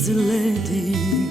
gizledim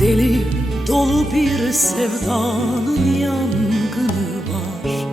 Deli dolu bir sevdanın yangını var.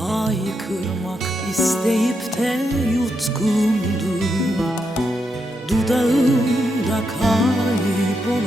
Haykırmak isteyip de yutkundum Dudağımda kaybolanlar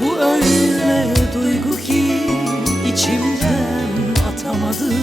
Bu öyle duygu ki içimden atamadım.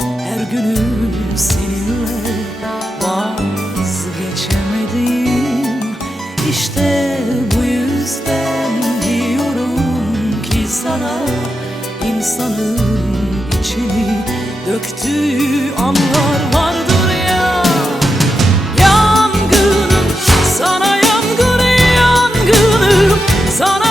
Her günüm seninle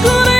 sana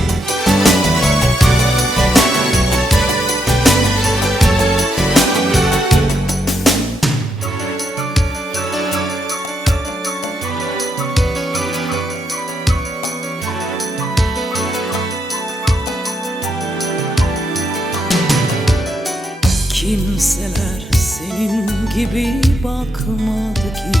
senin gibi bakmadı ki.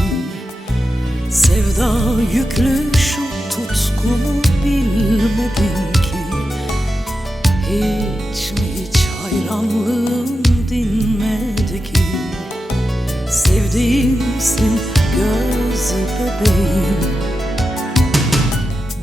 Sevda yüklü şu tutkumu bilmedin ki. Hiç mi hiç hayranlığım dinmedi ki? Sevdiğimsin göz bebeğim.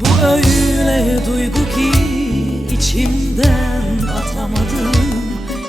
Bu öyle duygu ki içimden atamadım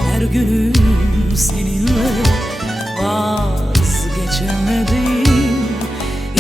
Her günüm seninle vazgeçemedim.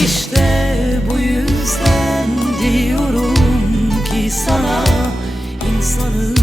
İşte bu yüzden diyorum ki sana insanın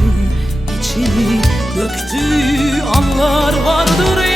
içini döktüğü anlar vardır